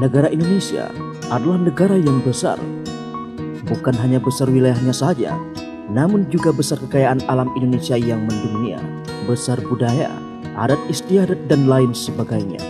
Negara Indonesia adalah negara yang besar. Bukan hanya besar wilayahnya saja, namun juga besar kekayaan alam Indonesia yang mendunia, besar budaya, adat istiadat dan lain sebagainya.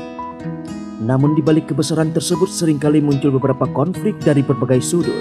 Namun di balik kebesaran tersebut sering kali muncul beberapa konflik dari berbagai sudut.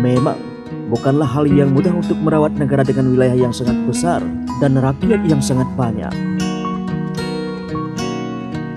Memang bukanlah hal yang mudah untuk merawat negara dengan wilayah yang sangat besar dan rakyat yang sangat banyak.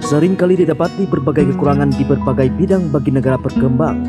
Seringkali didapati berbagai kekurangan di berbagai bidang bagi negara berkembang.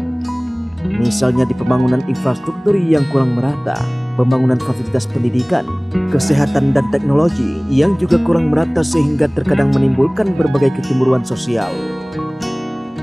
Misalnya di pembangunan infrastruktur yang kurang merata, pembangunan fasilitas pendidikan, kesehatan dan teknologi yang juga kurang merata sehingga terkadang menimbulkan berbagai kecemburuan sosial.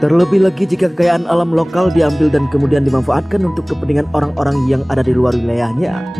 Terlebih lagi jika kekayaan alam lokal diambil dan kemudian dimanfaatkan untuk kepentingan orang-orang yang ada di luar wilayahnya.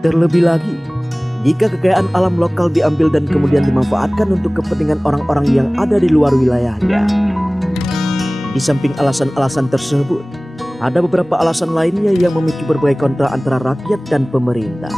Terlebih lagi, jika kekayaan alam lokal diambil dan kemudian dimanfaatkan untuk kepentingan orang-orang yang ada di luar wilayahnya. Di samping alasan-alasan tersebut, ada beberapa alasan lainnya yang memicu berbagai kontra antara rakyat dan pemerintah.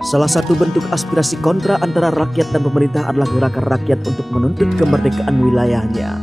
Salah satu bentuk aspirasi kontra antara rakyat dan pemerintah adalah gerakan rakyat untuk menuntut kemerdekaan wilayahnya.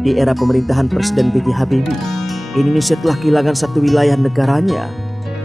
Di era pemerintahan Presiden B.J. Habibie, Indonesia telah kehilangan satu wilayah negaranya,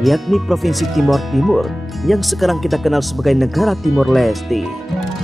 yakni Provinsi Timor Timur yang sekarang kita kenal sebagai negara Timor Leste.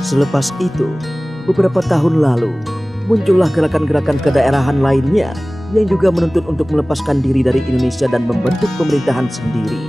Selepas itu, beberapa tahun lalu, muncullah gerakan-gerakan kedaerahan lainnya yang juga menuntut untuk melepaskan diri dari Indonesia dan membentuk pemerintahan sendiri.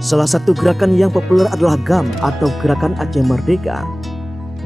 Salah satu gerakan yang populer adalah GAM atau Gerakan Aceh Merdeka.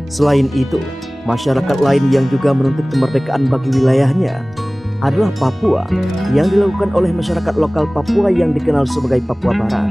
Selain itu, masyarakat lain yang juga menuntut kemerdekaan bagi wilayahnya adalah Papua yang dilakukan oleh masyarakat lokal Papua yang dikenal sebagai Papua Barat.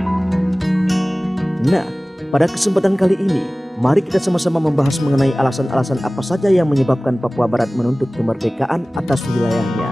Nah, pada kesempatan kali ini, mari kita sama-sama membahas mengenai alasan-alasan apa saja yang menyebabkan Papua Barat menuntut kemerdekaan atas wilayahnya.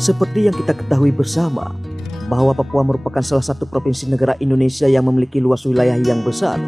Seperti yang kita ketahui bersama, bahwa Papua merupakan salah satu provinsi negara Indonesia yang memiliki luas wilayah yang besar.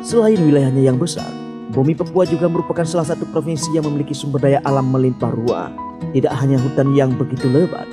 Selain wilayahnya yang besar, bumi Papua juga merupakan salah satu provinsi yang memiliki sumber daya alam melimpah ruah. Tidak hanya hutan yang begitu lebat,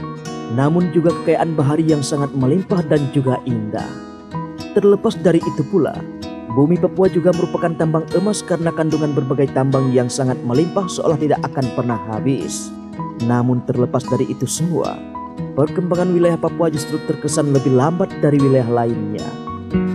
namun juga kekayaan bahari yang sangat melimpah dan juga indah. Terlepas dari itu pula, bumi Papua juga merupakan tambang emas karena kandungan berbagai tambang yang sangat melimpah seolah tidak akan pernah habis. Namun terlepas dari itu semua, perkembangan wilayah Papua justru terkesan lebih lambat dari wilayah lainnya.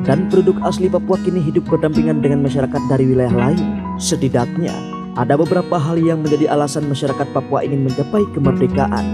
Dan penduduk asli Papua kini hidup berdampingan dengan masyarakat dari wilayah lain. Setidaknya, ada beberapa hal yang menjadi alasan masyarakat Papua ingin mencapai kemerdekaan,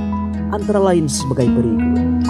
antara lain sebagai berikut.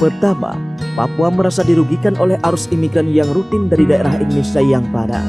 Pertama, Papua merasa dirugikan oleh arus imigran yang rutin dari daerah Indonesia yang padat.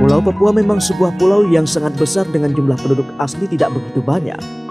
Pulau Papua memang sebuah pulau yang sangat besar dengan jumlah penduduk asli tidak begitu banyak.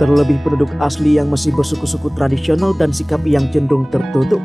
Terlebih penduduk asli yang masih bersuku-suku tradisional dan sikap yang cenderung tertutup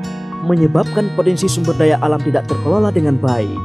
menyebabkan potensi sumber daya alam tidak terkelola dengan baik.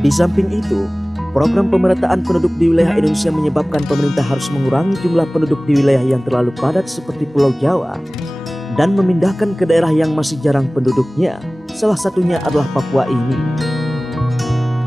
Di samping itu, program pemerataan penduduk di wilayah Indonesia menyebabkan pemerintah harus mengurangi jumlah penduduk di wilayah yang terlalu padat seperti Pulau Jawa dan memindahkan ke daerah yang masih jarang penduduknya. Salah satunya adalah Papua ini.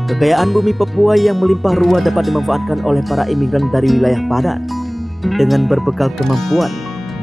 Kekayaan bumi Papua yang melimpah ruah dapat dimanfaatkan oleh para imigran dari wilayah padat. Dengan berbekal kemampuan,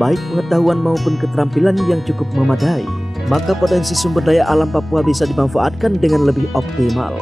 baik pengetahuan maupun keterampilan yang cukup memadai, maka potensi sumber daya alam Papua bisa dimanfaatkan dengan lebih optimal.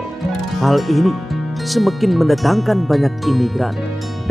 Hal ini semakin mendatangkan banyak imigran,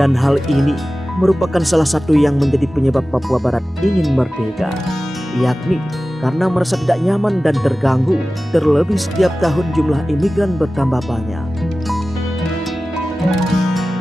dan hal ini merupakan salah satu yang menjadi penyebab Papua Barat ingin merdeka, yakni karena merasa tidak nyaman dan terganggu, terlebih setiap tahun jumlah imigran bertambah banyak.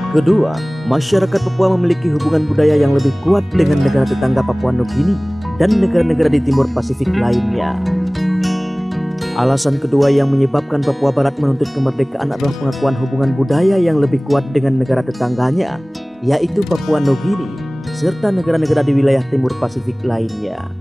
Kedua, masyarakat Papua memiliki hubungan budaya yang lebih kuat dengan negara tetangga Papua Nugini dan negara-negara di timur Pasifik lainnya. Alasan kedua yang menyebabkan Papua Barat menuntut kemerdekaan adalah pengakuan hubungan budaya yang lebih kuat dengan negara tetangganya, yaitu Papua Nugini, serta negara-negara di wilayah timur Pasifik lainnya.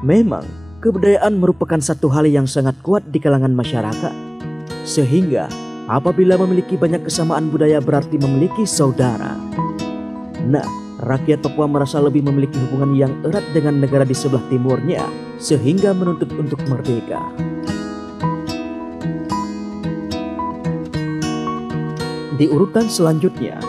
Memang, kebudayaan merupakan satu hal yang sangat kuat di kalangan masyarakat, sehingga apabila memiliki banyak kesamaan budaya berarti memiliki saudara. Nah, rakyat Papua merasa lebih memiliki hubungan yang erat dengan negara di sebelah timurnya, sehingga menuntut untuk merdeka. Di urutan selanjutnya,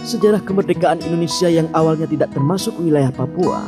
sejarah kemerdekaan Indonesia yang awalnya tidak termasuk wilayah Papua.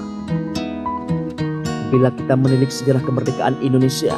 Bila kita menilik sejarah kemerdekaan Indonesia,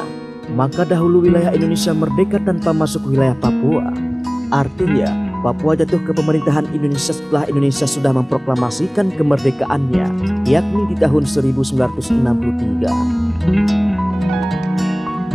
maka dahulu wilayah Indonesia merdeka tanpa masuk wilayah Papua. Artinya, Papua jatuh ke pemerintahan Indonesia setelah Indonesia sudah memproklamasikan kemerdekaannya, yakni di tahun 1963.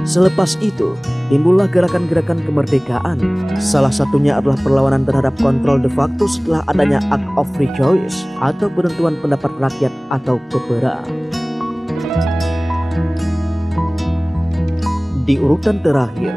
Selepas itu, timbullah gerakan-gerakan kemerdekaan. Salah satunya adalah perlawanan terhadap kontrol de facto setelah adanya Act of Free Choice atau penentuan pendapat rakyat atau PEPERA. Di urutan terakhir,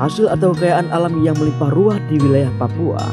hasil atau kekayaan alam yang melimpah ruah di wilayah Papua.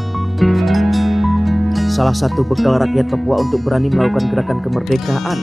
Salah satu bekal rakyat Papua untuk berani melakukan gerakan kemerdekaan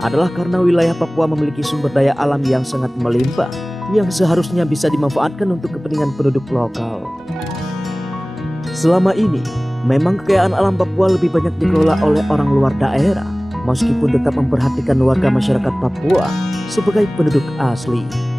adalah karena wilayah Papua memiliki sumber daya alam yang sangat melimpah yang seharusnya bisa dimanfaatkan untuk kepentingan penduduk lokal. Selama ini, memang kekayaan alam Papua lebih banyak dikelola oleh orang luar daerah, meskipun tetap memperhatikan warga masyarakat Papua sebagai penduduk asli.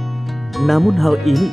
Namun hal ini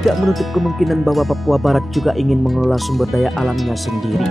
tidak menutup kemungkinan bahwa Papua Barat juga ingin mengelola sumber daya alamnya sendiri.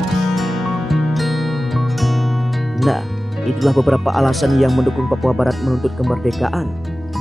Nah, itulah beberapa alasan yang mendukung Papua Barat menuntut kemerdekaan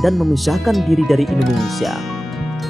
dan memisahkan diri dari Indonesia.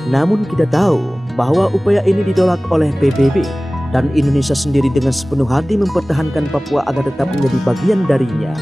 Namun kita tahu bahwa upaya ini ditolak oleh PBB dan Indonesia sendiri dengan sepenuh hati mempertahankan Papua agar tetap menjadi bagian darinya.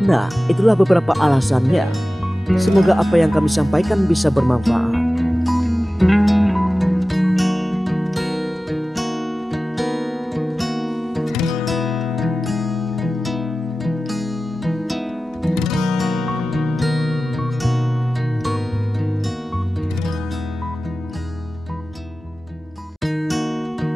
Nah, itulah beberapa alasannya. Semoga apa yang kami sampaikan bisa bermanfaat.